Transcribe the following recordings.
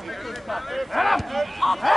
Help! Help!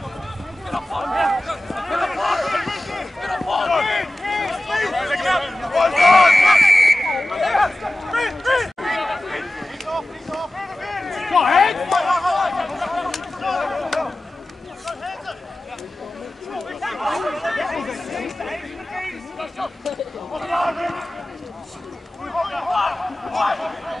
Line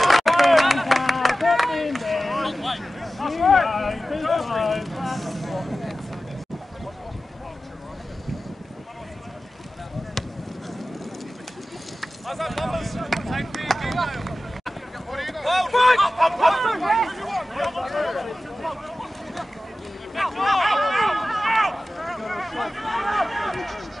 Come on!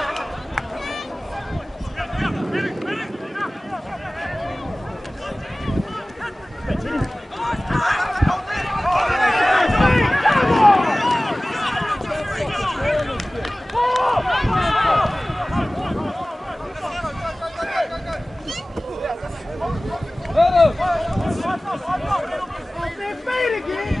Yeah.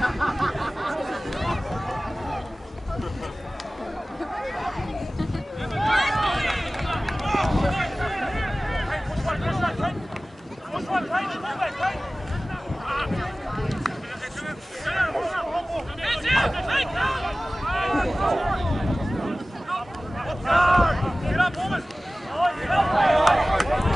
Ha ha!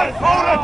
Hold it! Hold it!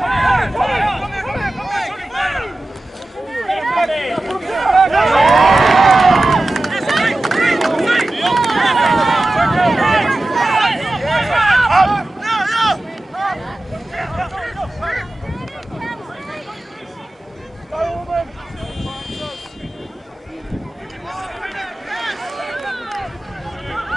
Hold it! Hold it! Hold it!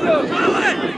Давай!